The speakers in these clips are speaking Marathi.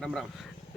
राम राम.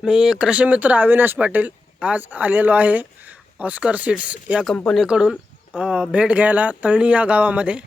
मी कृषीमित्र अविनाश पाटील आज आलेलो आहे ऑस्कर सीड्स या कंपनीकडून भेट घ्यायला तळणी या गावामध्ये.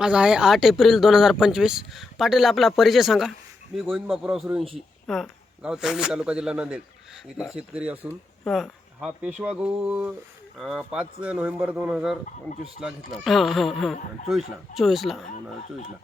आज आहे आठ एप्रिल दोन हजार पंचवीस. पाटील आपला परिचय सांगा. मी गोविंद बापूराव सूर्यवंशी. हां. गाव तळणी तालुका जिल्हा नांदेड. येथील शेतकरी असून हां. हा पेशवा गहू अं, पाच नोव्हेंबर दोन हजार पंचवीसला घेतला हां हां हां. चोवीसला. चोवीसला. दोन हजार चोवीसला.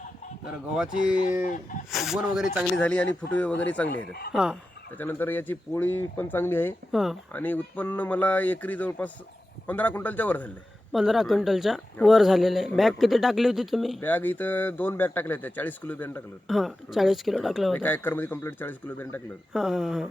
तर गव्हाची उगवण वगैरे चांगली झाली आणि फुटवे वगैरे चांगले आहेत. हां. त्याच्यानंतर याची पोळी पण चांगली आहे. हां. आणि उत्पन्न मला एकरी जवळपास पंधरा क्विंटलच्या वर झाले. पंधरा क्विंटलच्या वर झालेले आहे. बॅग किती टाकली होती तुम्ही? बॅग इथं दोन बॅग टाकल्या होत्या. चाळीस किलो बियाणं टाकलं होतं. हां चाळीस किलो टाकलं होतं. एका एकरमध्ये कंप्लीट चाळीस किलो बियाणं टाकलं होतं. हां हां हां.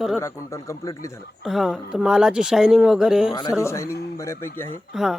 तर पंधरा क्विंटल कम्प्लिटली झालं. हां तर मालाची शायनिंग वगैरे मालाची शायनिंग बऱ्यापैकी आहे. हां.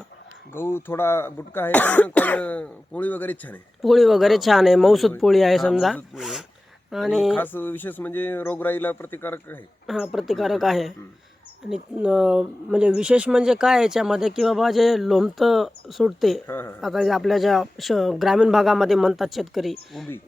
गहू थोडा बुटका आहे पण पोळी वगैरे छान आहे. पोळी वगैरे छान आहे मौसूद पोळी आहे समजा. आणि खास विशेष म्हणजे रोगराईला प्रतिकारक आहे. हा प्रतिकारक आहे. आणि म्हणजे विशेष म्हणजे काय याच्यामध्ये की बाबा जे लोमतं सुटते आता जे आपल्या ज्या ग्रामीण भागामध्ये म्हणतात शेतकरी.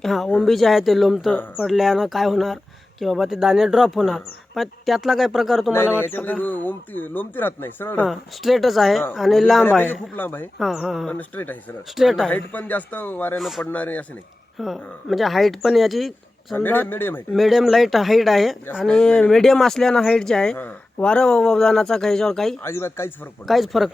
हा ओंबी जे आहे ते लोमतं पडल्यानं काय होणार? की बाबा ते दाणे ड्रॉप होणार. पण त्यातला काही प्रकार तुम्हाला वाटतं याच्यामध्ये ओमती लोमती राहत नाही सरळ स्ट्रेटच आहे आणि लांब आहे. खूप लांब आहे. हा हा हा. पण स्ट्रेट आहे सरळ. आहे. हाईट पण जास्त वाऱ्यानं पडणार आहे असं नाही. हा म्हणजे हाईट पण याची समजा मीडियम आहे. मिडियम लाइट हाईट आहे आणि मिडियम असल्यानं हाईट जे आहे हा. वारं ववदानाचा काही याच्यावर काही अजिबात काहीच फरक पडत काहीच फरक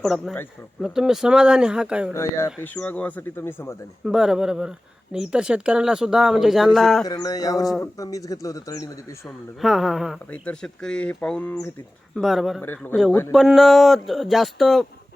पडत नाही. काहीच फरक मग तुम्ही समाधानी हा काय एवढं? पडत या पेशवा गव्हासाठी तर मी समाधानी बरं बरं बरं. आणि इतर शेतकऱ्यांना सुद्धा म्हणजे ज्यांना शेतकऱ्यांना यावर्षी फक्त मीच घेतलं होतं तळणीमध्ये पेशवा म्हणलं तर. हा हा हा. आता इतर शेतकरी हे पाहून घेतील. बरं बरं. बरेच लोक म्हणजे उत्पन्न जास्त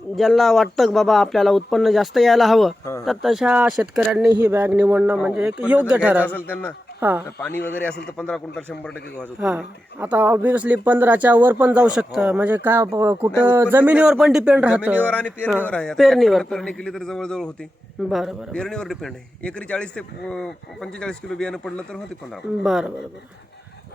ज्यांना वाटतं की बाबा आपल्याला उत्पन्न जास्त यायला हवं तर तशा शेतकऱ्यांनी ही बॅग निवडणं म्हणजे एक योग्य ठरेल असेल त्यांना. हा. तर पाणी वगैरे असेल तर पंधरा क्विंटल शंभर टक्के गव्हाचं हा. उत्पन्न निघते. आता ऑब्विसली पंधराच्या वर पण जाऊ शकतं. म्हणजे काय कुठं जमिनीवर पण डिपेंड जमिनीवर राहतं. आणि पेरणीवर आहे. आता पेरणीवर पेरणी केली तर जवळजवळ होते. बरं बरं पेरणीवर डिपेंड आहे. एकरी चाळीस ते पंचेचाळीस किलो बियाणं पडलं तर होते पंधरा बरं बरं बरं.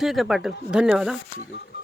ठीक आहे पाटील. धन्यवाद हा. ठीक आहे.